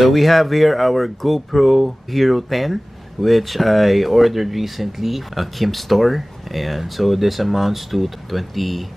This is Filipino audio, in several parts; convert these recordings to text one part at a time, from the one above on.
So we have here our GoPro Hero 10 which I ordered recently a Kim store. And so this amounts to 24,990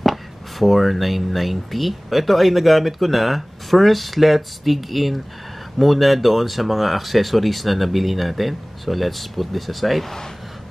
ito ay nagamit ko na. First let's dig in muna doon sa mga accessories na nabili natin. So let's put this aside.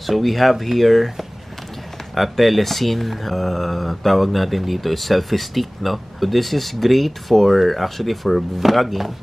So we have here a telesin uh, tawag natin dito is selfie stick no? So this is great for actually for vlogging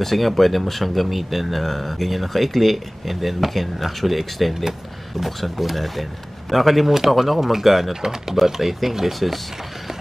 kasi nga pwede mo siyang gamitin na ganyan na kaikli and then we can actually extend it. Bubuksan po natin. Nakakalimutan ko na kung magkano to but I think this is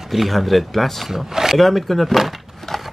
300 plus no? Nagamit ko na to.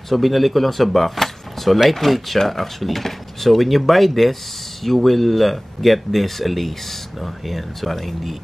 So binalik ko lang sa box. So lightweight siya actually. So when you buy this you will uh, get this a lace no? Ayan so para hindi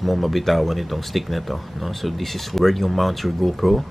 mo mabitawan itong stick na to no? So this is where you mount your GoPro.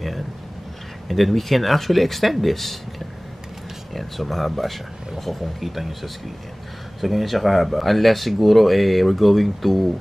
Ayan. And then we can actually extend this. Ayan, ayan so mahaba siya ewan ko kung kita nyo sa screen ayan. so ganyan siya kahaba unless siguro eh we're going to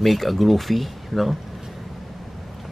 make a groovy no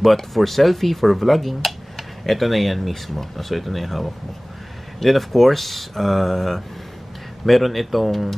but for selfie for vlogging ito na yan mismo so ito na yung hawak mo then of course uh, meron itong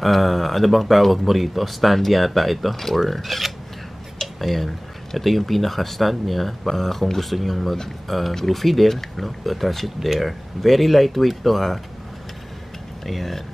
uh, ano bang tawag mo rito? Stand yata ito or ayan. Ito yung pinaka stand niya uh, kung gusto niyo mag uh, groovy din, no? Attach it there. Very lightweight to ha. Ayan.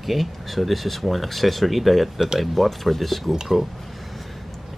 Okay, so this is one accessory that, that I bought for this GoPro.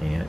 Ayan.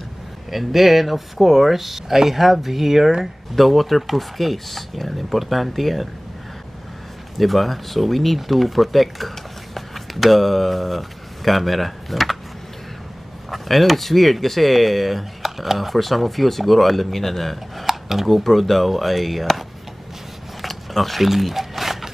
And then, of course, I have here the waterproof case. Yan, importante yan. 'di ba? So we need to protect the camera, no? I know it's weird kasi uh, for some of you siguro alam niyo na na ang GoPro daw ay uh, actually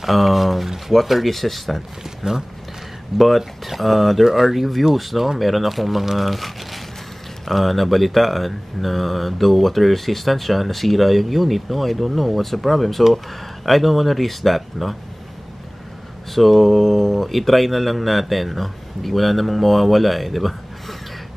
um, water resistant, no? But uh, there are reviews, no? Meron akong mga uh, nabalitaan na though water resistant siya, nasira yung unit, no? I don't know what's the problem. So I don't wanna risk that, no? So, i-try na lang natin, no? Hindi wala namang mawawala eh, 'di ba?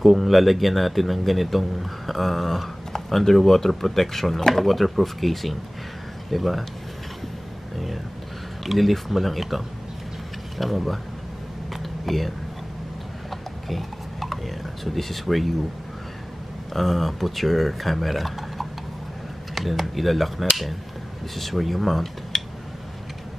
Kung lalagyan natin ng ganitong uh, underwater protection or waterproof casing, 'di ba? Ayan. I-lift mo lang ito. Tama ba? Ayan. Okay. Ayan. So, this is where you uh, put your camera. Then, ilalak natin. This is where you mount.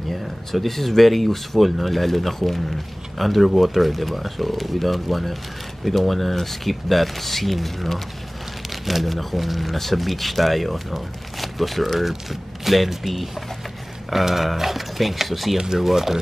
Yeah. So this is very useful no lalo na kung underwater, 'di ba? So we don't wanna we don't wanna skip that scene, no. Lalo na kung nasa beach tayo, no. Because there are plenty uh, things to see underwater.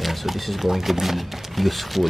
Yeah, so this is going to be useful.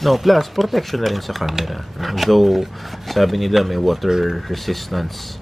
No, plus protection na rin sa camera. Though sabi nila may water resistance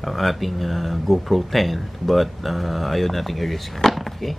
ang ating uh, GoPro 10 but uh, ayaw nating i-risk okay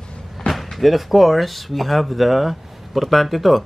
then of course we have the importante to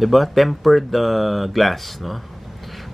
'di ba tempered uh, glass no?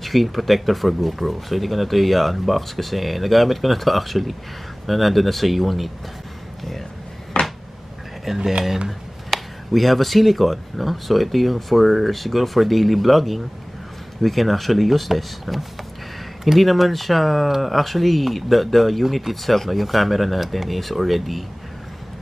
Screen protector for GoPro. So hindi ko na to i-unbox kasi nagamit ko na to actually na nandun na sa unit. Ayan. And then we have a silicone no? So ito yung for siguro for daily vlogging we can actually use this no? Hindi naman siya actually the the unit itself no? Yung camera natin is already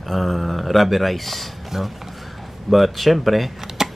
uh, rubberized no? But syempre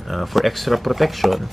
uh, for extra protection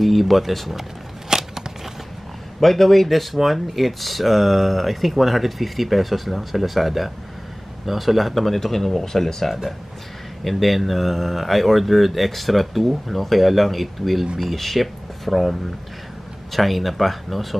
we bought this one by the way this one it's uh, I think 150 pesos lang sa Lazada no so lahat naman ito kinuha ko sa Lazada and then uh, I ordered extra 2 no kaya lang it will be shipped from China pa, no? So,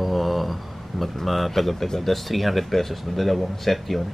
matagal-tagal. That's 300 pesos no? dalawang set yon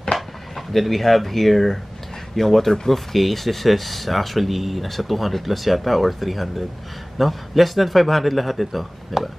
Then we have here yung waterproof case. This is actually nasa 200 plus yata or 300. No? Less than 500 lahat ito. Di ba?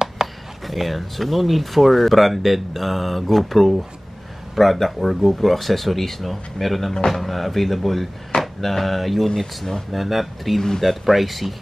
Ayan. So, no need for branded uh, GoPro product or GoPro accessories, no? Meron namang mga available na units, no? Na not really that pricey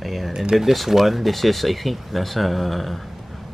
Ayan. And then this one, this is I think nasa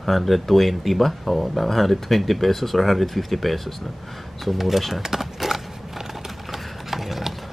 120 ba? O, oh, 120 pesos or 150 pesos no. So mura siya.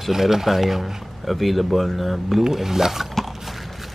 So meron tayong available na blue and black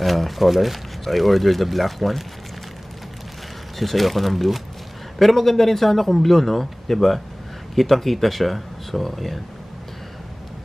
uh, color. So I ordered the black one. Since ayoko ng blue. Pero maganda rin sana kung blue, no? ba? kitang-kita siya. So, ayan.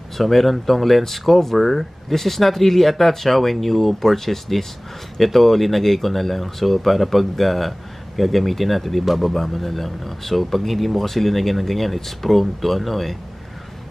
So, meron tong lens cover. This is not really attached ha, when you purchase this. Ito, linagay ko na lang. So, para pag uh, gagamitin natin, di bababa mo na lang. No? So, pag hindi mo kasi linagyan ng ganyan, it's prone to ano eh,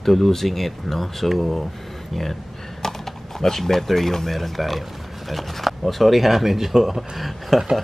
to losing it. No? So, yan. Much better yung meron tayo. Ano. Oh, sorry ha, medyo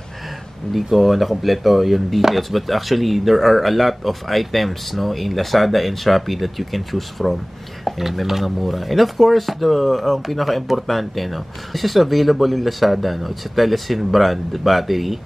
hindi ko nakompleto yung details but actually there are a lot of items no in Lazada and Shopee that you can choose from and may mga mura and of course the ang pinaka importante no this is available in Lazada no it's a Telesin brand battery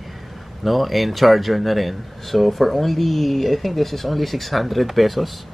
no and charger na rin so for only I think this is only 600 pesos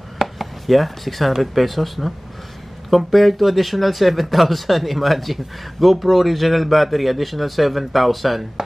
yeah 600 pesos no? Compared to additional 7,000 imagine. GoPro original battery additional 7,000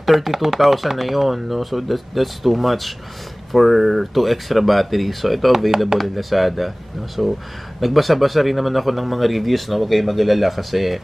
32,000 na yon no? So that's, that's too much for two extra batteries. So ito available in Lazada no? So nagbasa-basa rin naman ako ng mga reviews no? Wag kayong magalala kasi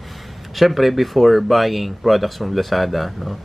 syempre before buying products from Lazada no?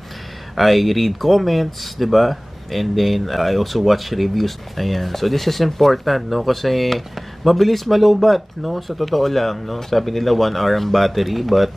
I read comments 'di ba and then uh, I also watch reviews. Ayan. So this is important no? Kasi mabilis malubat no? Sa totoo lang no? Sabi nila 1 hour ang battery. But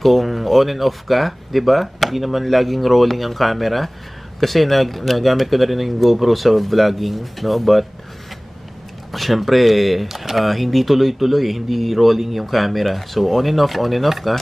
kung on and off ka 'di ba? Hindi naman laging rolling ang camera. Kasi nag nagamit ko na rin yung GoPro sa vlogging no? But syempre uh, hindi tuloy-tuloy. Hindi rolling yung camera. So on and off on and off ka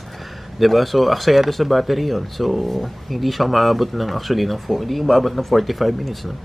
ba so aksayado sa battery yon so hindi siya maabot ng actually ng 4 hindi maabot ng 45 minutes no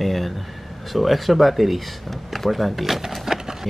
ayan So, extra batteries. No? Importante yun.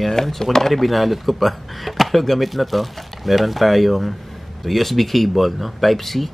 Yan. So, kunyari, binalot ko pa. Pero gamit na to. Meron tayong USB cable, no? Type-C.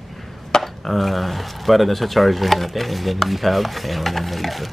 Uh, para na sa charger natin. And then we have, ayan, wala na dito.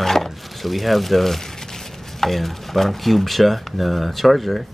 Ayan. So, we have the, ayan, parang cube siya na charger.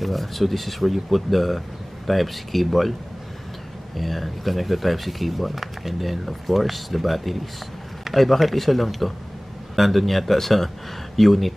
Diba? So, this is where you put the Type-C cable. Ayan. You connect the Type-C cable. And then, of course, the batteries. Ay, bakit isa lang to? Nandun yata sa unit.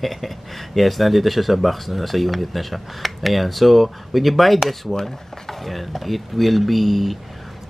yes, nandito siya sa box na nasa unit na siya. Ayan. So, when you buy this one, ayan, it will be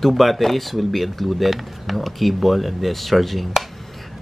two batteries will be included, no? A cable and this charging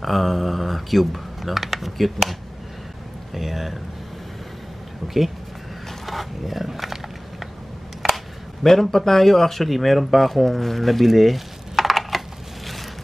uh, cube, no? Ang cute niya. Ayan. Okay? Ayan. Meron pa tayo actually, meron pa akong nabili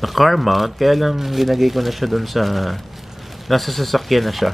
na car mount. Kaya lang ginagay ko na siya doon sa nasa sasakyan na siya.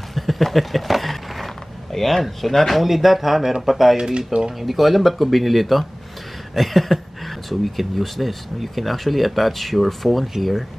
Ayan. So, not only that ha, meron pa tayo rito. Hindi ko alam ba't ko binili to. Ayan. So, we can use this. You can actually attach your phone here.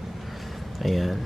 Ayan.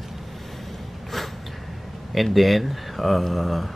And then, uh,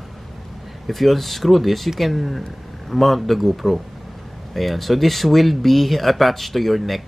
if you unscrew this, you can mount the GoPro. Ayan. So, this will be attached to your neck.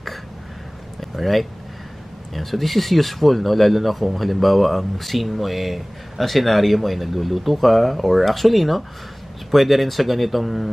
Alright? Yan. So, this is useful, no? Lalo na kung halimbawa ang scene mo eh, ang scenario mo eh, nagluluto ka, or actually, no? Pwede rin sa ganitong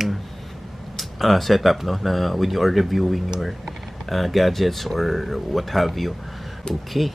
uh, setup, no? Na when you are reviewing your uh, gadgets or what have you. Okay.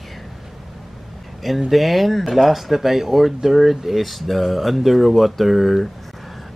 And then, last that I ordered is the underwater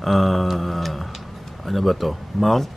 uh, ano ba to? Mount.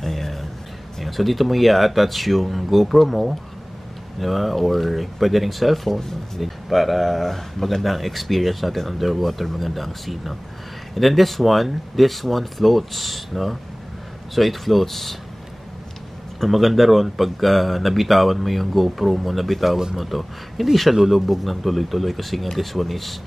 Ayan. Ayan. So, dito mo i-attach yung GoPro mo di ba? Or pwede ring cellphone para maganda ang experience natin underwater, maganda ang scene, no? And then this one, this one floats, no? So it floats. Ang maganda ron pag uh, nabitawan mo yung GoPro mo, nabitawan mo to, hindi siya lulubog ng tuloy-tuloy kasi nga this one is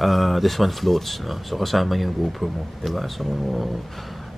uh, this one floats, no? So kasama yung GoPro mo, 'di ba? So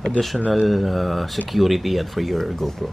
additional uh, security yan for your GoPro.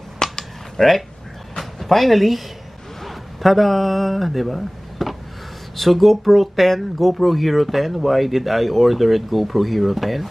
All right? Finally, Tada! ba? Diba? So, GoPro 10, GoPro Hero 10. Why did I order it GoPro Hero 10?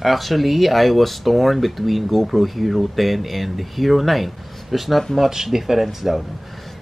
Actually, I was torn between GoPro Hero 10 and Hero 9. There's not much difference daw. No?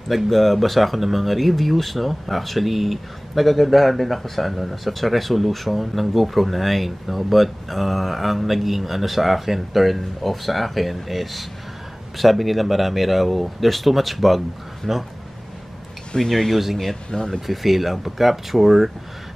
Nagbasa uh, ako ng mga reviews, no? Actually, nagagandahan din ako sa ano, no? sa, sa resolution ng GoPro 9, no? But uh, ang naging ano sa akin, turn off sa akin is sabi nila marami raw there's too much bug, no? when you're using it, no? Nagfi-fail ang pag-capture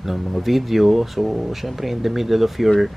ng mga video. So, syempre, in the middle of your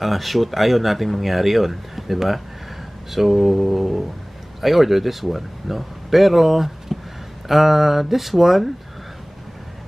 uh, shoot, ayaw nating mangyari yon, di ba? So, I ordered this one, no? Pero, uh, this one,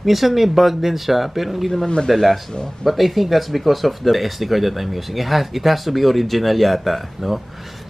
minsan may bug din siya, pero hindi naman madalas, no? But I think that's because of the SD card that I'm using. It has, it has to be original yata, no?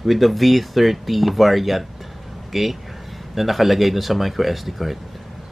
With the V30 variant, okay? Na nakalagay dun sa micro SD card.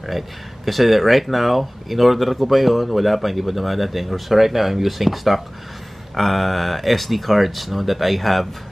Right? Kasi right now, in order ko pa yon wala pa, hindi pa dumadating. So right now, I'm using stock uh, SD cards, no? That I have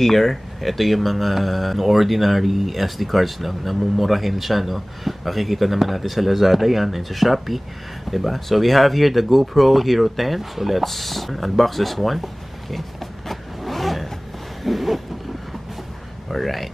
here, ito yung mga ordinary SD cards lang. Namumurahin siya, no? Nakikita naman natin sa Lazada yan and sa Shopee. ba? So, we have here the GoPro Hero 10. So, let's unbox this one. Okay. Yan. Alright.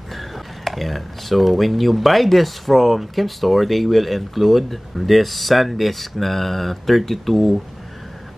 Yan. So, when you buy this from Kim Store, they will include this SanDisk na 32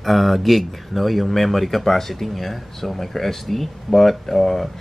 uh, gig, no, yung memory capacity niya. So micro SD, but uh,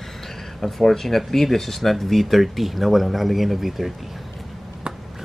unfortunately this is not V30, no, walang nakalagay na V30.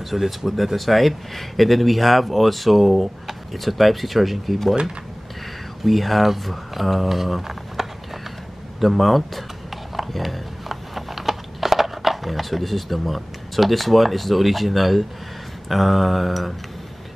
So let's put that aside. And then we have also it's a Type C charging cable. We have uh, the mount. Yeah. Yeah, so this is the mount. So this one is the original uh,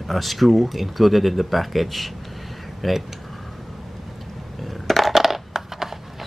uh, screw included in the package. Right? Ayan.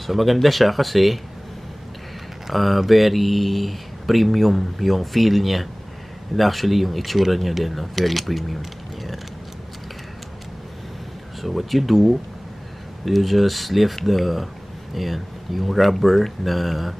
So, maganda siya kasi uh, very premium yung feel niya. And actually, yung itsura niya din, no? very premium. Yeah. So, what you do, you just lift the, ayan, yung rubber na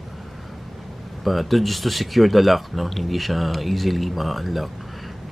pa, to, just to secure the lock, no? Hindi siya easily ma-unlock.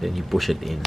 Then, you push it in.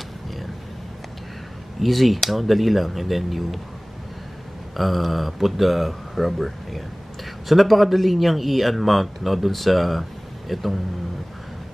Easy no? Dali lang and then you uh, put the rubber ayan. So napakadali niyang i-unmount no dun sa itong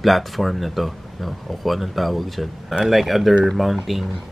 platform na to no? O kung anong tawag dyan. Unlike other mounting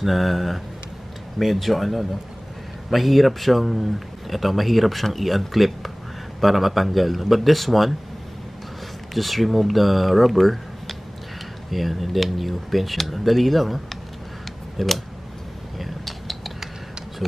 na medyo ano no? Mahirap siyang ito mahirap siyang i-unclip para matanggal but this one just remove the rubber. Ayan and then you pinch it. Dali lang oh. diba So,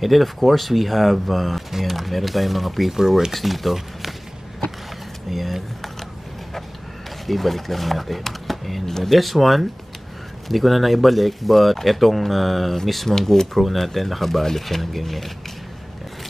and then of course we have, uh, ayan, meron tayong mga paperworks dito. Ayan. Okay, balik lang natin. And uh, this one, hindi ko na naibalik, but etong uh, mismong GoPro natin, nakabalot siya ng ganyan.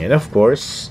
And of course,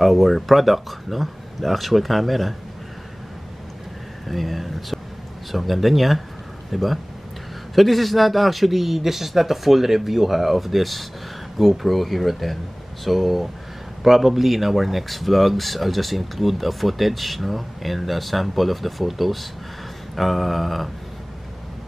our product, no? The actual camera. Ayan. So, so ang ganda niya. 'di ba? So this is not actually this is not a full review ha of this GoPro Hero 10. So probably in our next vlogs I'll just include a footage no and a sample of the photos. Uh,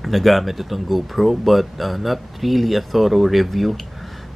nagamit itong GoPro but uh, not really a thorough review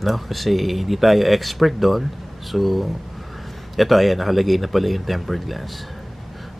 no kasi hindi tayo expert doon. So ito ayan nakalagay na pala yung tempered glass.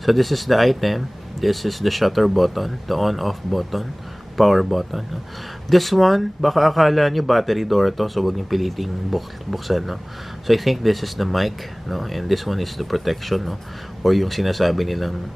So this is the item. This is the shutter button the on off button power button. No? This one, baka akala nyo battery door to, so wag nyo piliting buk buksan. No? So, I think this is the mic, no? and this one is the protection, no? or yung sinasabi nilang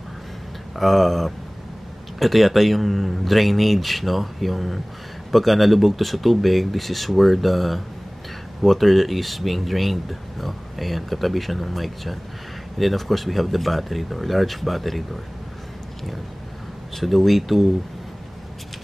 uh, ito yata yung drainage, no? yung pagka nalubog to sa tubig, this is where the water is being drained. No? Ayan, katabi siya ng mic dyan. And then, of course, we have the battery door, large battery door. Ayan. So, the way to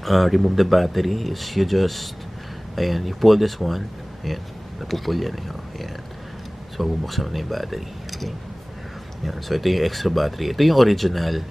uh, remove the battery is you just ayan, you pull this one ayan, napupul yan eh, oh, ayan. so bubuksan mo na yung battery okay? Ayan, so ito yung extra battery. Ito yung original.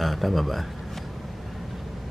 Ah, tama ba?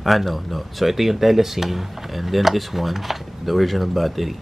Ah no, no. So ito yung telecine and then this one the original battery.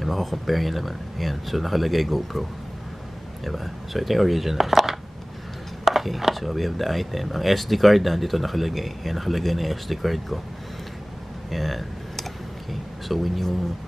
Ayan, makakompare nyo naman. Ayan, so nakalagay GoPro. Diba, so ito yung original Okay, so we have the item. Ang SD card nandito nakalagay. Yan, nakalagay na SD card ko. Yan. Okay, so when you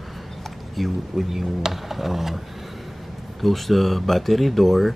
you when you uh, close the battery door,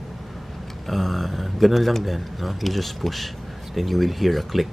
uh, ganun lang din, no? You just push. Then you will hear a click.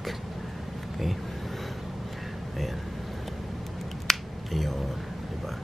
Okay? Ayan. Ayun. Diba?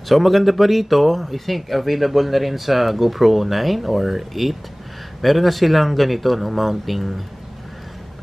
So, maganda pa rito, I think available na rin sa GoPro 9 or 8 meron na silang ganito, no, mounting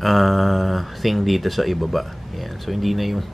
uh, thing dito sa ibaba. Yan. So, hindi na yung,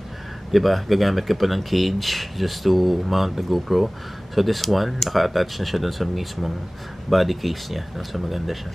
'di ba gagamit ka pa ng cage just to mount the GoPro. So, this one, naka-attach na siya dun sa mismong body case niya. No? So, maganda siya.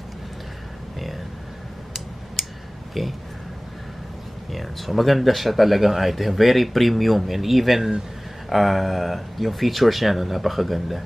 Ayan. Okay. Yan. So, maganda siya talagang item. Very premium. And even uh, yung features niya, no, napakaganda.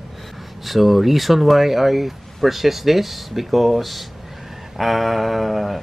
So, reason why I purchased this because uh,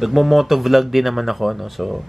nagmo-moto vlog din naman ako. No? So,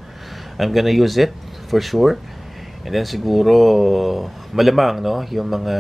I'm gonna use it for sure. And then siguro malamang no, yung mga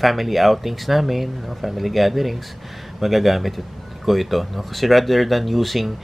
family outings namin, no, family gatherings, magagamit ko ito, no. Kasi rather than using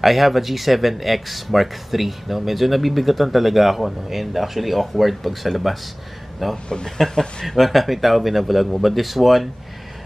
I have a G7X Mark III, no. Medyo nabibigatan talaga ako, no. And actually awkward pag sa labas, no. Pag maraming tao binablog mo. But this one,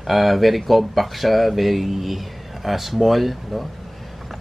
uh, very compact siya, very uh, small, no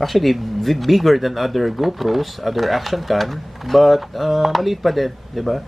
actually bigger than other GoPros, other action cam, but uh, maliit pa din, 'di ba?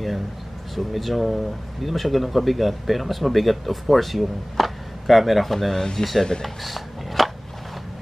Yan. So medyo hindi naman siya ganoon kabigat, pero mas mabigat of course yung camera ko na G7X. Yan.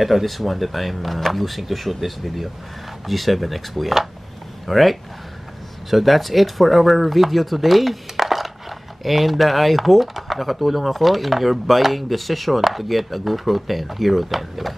Ito, this one that I'm uh, using to shoot this video. G7X po yan. Alright? So that's it for our video today. And uh, I hope nakatulong ako in your buying decision to get a GoPro 10, Hero 10, di ba?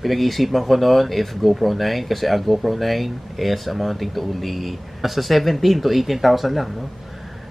pinag-iisipan ko noon if GoPro 9 kasi a GoPro 9 is amounting to only nasa 17 to 18,000 lang no?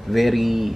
Very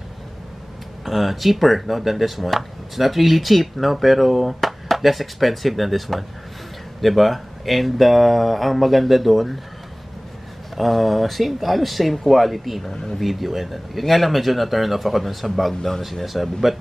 uh, cheaper no than this one. It's not really cheap no pero less expensive than this one 'di ba? And uh, ang maganda doon uh, same halos same quality no ng video and ano yun nga lang medyo na turn off ako dun sa bug down na sinasabi but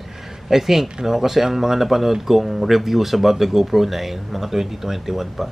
I think, no, kasi ang mga napanood kong reviews about the GoPro 9, mga 2021 pa,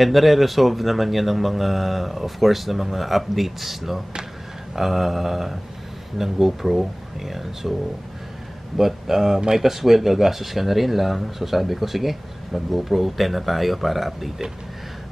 and nare-resolve naman yan ng mga, of course, ng mga updates, no, uh, ng GoPro. Ayan, so, but, uh, might as well, gagastos ka na rin lang. So, sabi ko, sige, mag GoPro 10 na tayo para updated.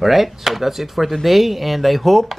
Alright, so that's it for today, and I hope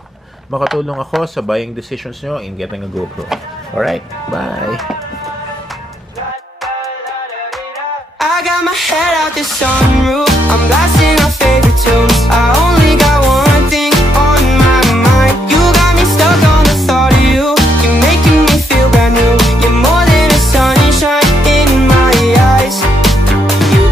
makatulong ako sa buying decisions nyo in getting a GoPro. Alright, bye! I got my head out the sunroof I'm blasting our favorite tunes I